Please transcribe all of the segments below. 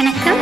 வணக்கம்.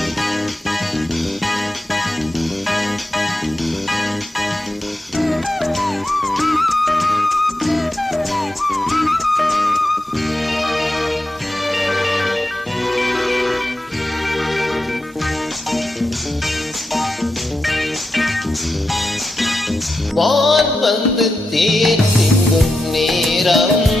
வான் வந்து தேர் சிந்தும் நேரம்.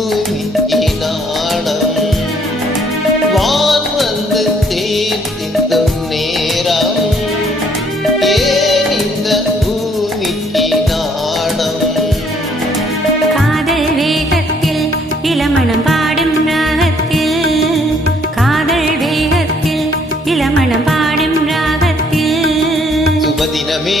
சுபதினமே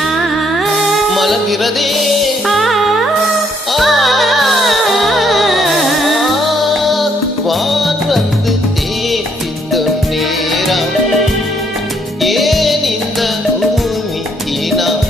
ஆ, மலர்கிறதே. வான் வந்து தேர் சிந்தும் நேரம். ஏன் இந்த பூமிக்கு நாணம்?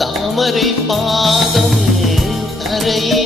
தாமரை பாதம் தரையில்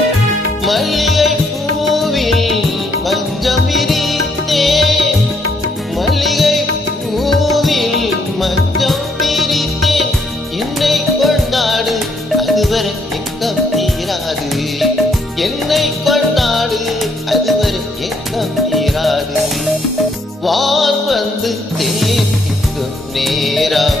வான் வந்து தேர்க்கும் நேரம்.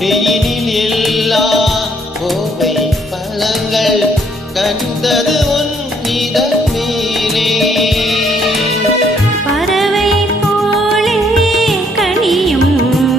குடியினில் எல்லா கோவை பழங்கள் கண்டது உன் இதழ் மேலே. பறவை போலே கனியும்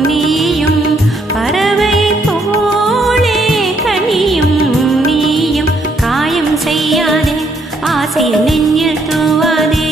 நீயும் பறவை போலே கனியும் நீயும். காயம் செய்யாதே ஆசைய நெஞ்சில் தூவாதே.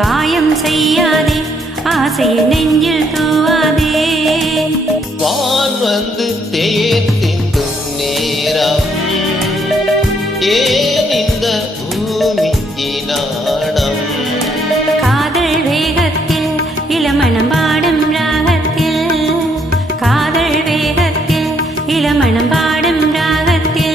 காயம் செய்யாதே ஆசைய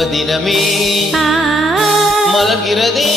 சுப தினமே மலர்கிறதே.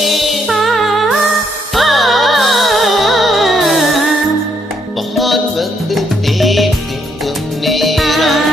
பால் வந்து தேன் திங்கும் நேரம்.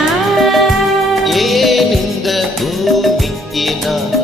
ஏன் இந்த பூமிக்கு நான்